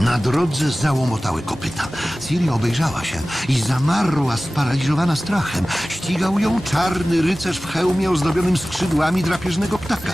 Na drodze załomotały kopyta. Ciri obejrzała się i zamarła sparaliżowana strachem. Ścigał ją czarny rycerz w hełmie ozdobionym skrzydłami drapieżnego ptaka.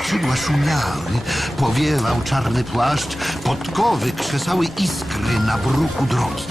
Skrzydła szumiały, powiewał czarny płaszcz, podkowy krzesały iskry na bruku drogi.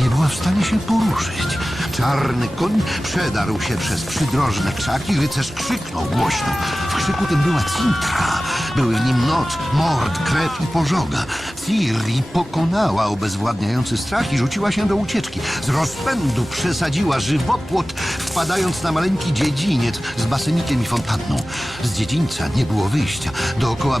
Nie była w stanie się poruszyć. Czarny koń przedarł się przez przydrożne krzaki, rycerz krzyknął głośno. W krzyku tym była Cintra. Były w nim noc, mord, krew i pożoga. Ciri pokonała obezwładniający strach i rzuciła się do ucieczki. Z rozpędu przesadziła żywopłot, wpadając na maleńki dziedziniec z basenikiem i fontanną. Z dziedzińca nie było wyjścia. Dookoła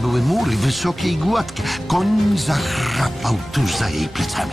były mury, wysokie i gładkie. Koń zachrapał tuż za jej plecami.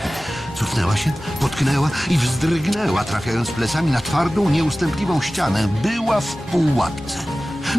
Cofnęła się, potknęła i wzdrygnęła, trafiając plecami na twardą, nieustępliwą ścianę. Była w półłapce.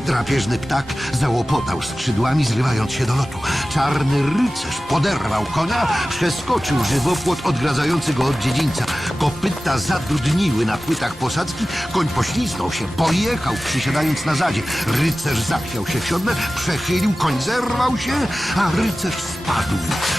Drapieżny ptak załopotał skrzydłami, zrywając się do lotu. Czarny rycerz poderwał konia, przeskoczył żywopłot odgradzający go od dziedzińca. Kopyta zadudniły na płytach posadzki, koń pośliznął się, pojechał, przysiadając na zadzie. Rycerz zachwiał się w siodle, przechylił, koń zerwał się, a rycerz spadł,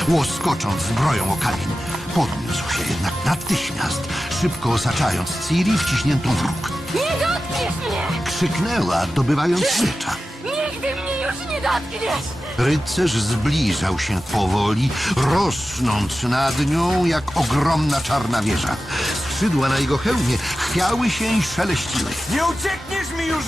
łoskocząc zbroją o kamień. Podniósł się jednak natychmiast, szybko osaczając Ciri wciśniętą w róg. Nie dotkniesz mnie! Krzyknęła, dobywając miecza. Nigdy mnie już nie dotkniesz! Rycerz zbliżał się powoli, rosnąc nad nią jak ogromna czarna wieża. Skrzydła na jego hełmie chwiały się i szeleściły. Nie uciekniesz mi już,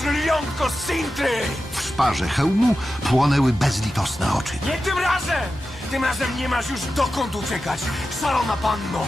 lionko z Sintry! W szparze hełmu płonęły bezlitosne oczy. Nie tym razem! Tym razem nie masz już dokąd uciekać, szalona panno!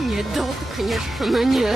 Nie dotkniesz mnie!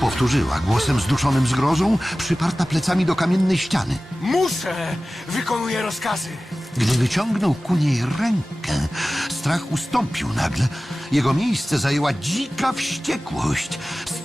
Powtórzyła głosem zduszonym zgrozą, przyparta plecami do kamiennej ściany. Muszę! Wykonuję rozkazy! Gdy wyciągnął ku niej rękę, strach ustąpił nagle. Jego miejsce zajęła dzika wściekłość.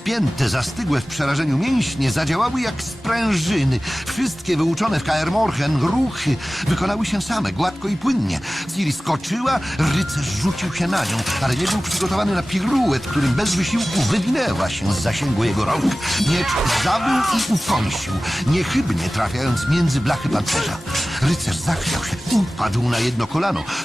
Spięte, zastygłe w przerażeniu mięśnie zadziałały jak sprężyny. Wszystkie wyuczone w Morhen ruchy wykonały się same, gładko i płynnie. Ciri skoczyła, rycerz rzucił się na nią, ale nie był przygotowany na piruet, którym bez wysiłku wywinęła się z zasięgu jego rąk. Miecz zawył i ukąsił, niechybnie trafiając między blachy pancerza. Rycerz zachwiał się, upadł na jedno kolano.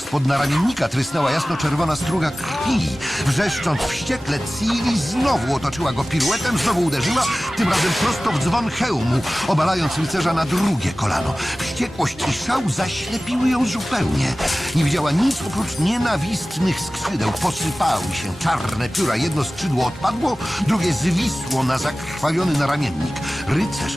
Spod naramiennika trysnęła jasno-czerwona struga krwi. Wrzeszcząc wściekle, Ciri znowu otoczyła go piruetem, znowu uderzyła, tym razem prosto w dzwon hełmu, obalając rycerza na drugie kolano. Wściekłość i szał zaślepiły ją zupełnie. Nie widziała nic oprócz nienawistnych skrzydeł. Posypały się czarne pióra. Jedno skrzydło odpadło, drugie zwisło na zakrwawiony naramiennik. Rycerz,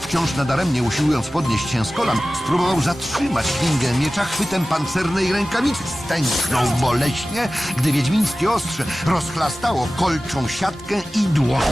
wciąż nadaremnie usiłując podnieść się z kolan, spróbował zatrzymać klingę miecza chwytem pancernej rękawicy. Stęknął boleśnie, gdy wiedźmińskie ostrze rozchlastało kolczą siatkę i dłoń.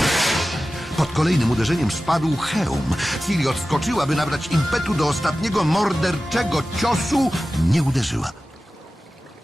Pod kolejnym uderzeniem spadł hełm. Ciri odskoczyła, by nabrać impetu do ostatniego morderczego ciosu. Nie uderzyła.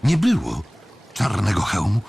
Nie było czarnego hełmu.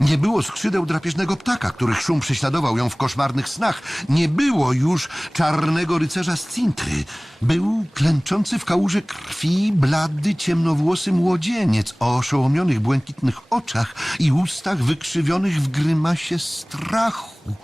Nie było skrzydeł drapieżnego ptaka, których szum prześladował ją w koszmarnych snach. Nie było już czarnego rycerza z Cintry. Był klęczący w kałuży krwi blady, ciemnowłosy młodzieniec o oszołomionych błękitnych oczach i ustach wykrzywionych w grymasie strachu.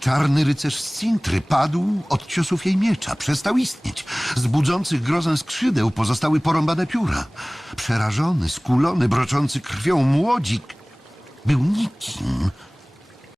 Czarny rycerz z Cintry padł od ciosów jej miecza, przestał istnieć. Z budzących grozę skrzydeł pozostały porąbane pióra. Przerażony, skulony, broczący krwią młodzik był nikim.